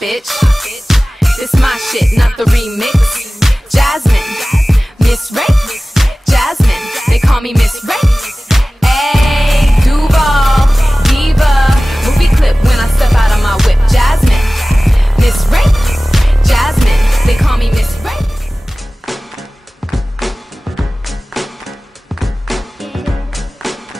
bitch. This my shit, not the remix.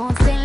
conseil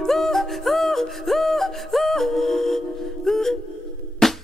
ooh, ooh, ooh,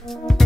ooh.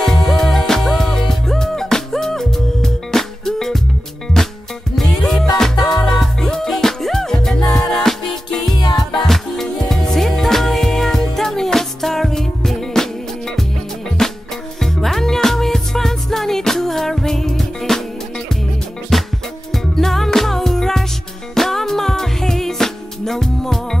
no more.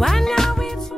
Why now it's.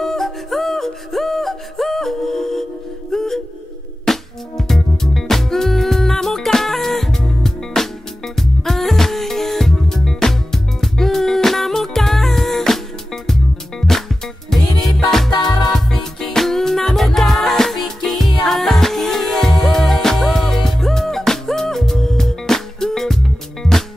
Ooh, ooh, ooh,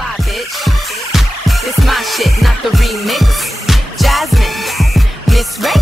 fly, bitch. This my shit, not the remix. Jasmine, Miss Ray.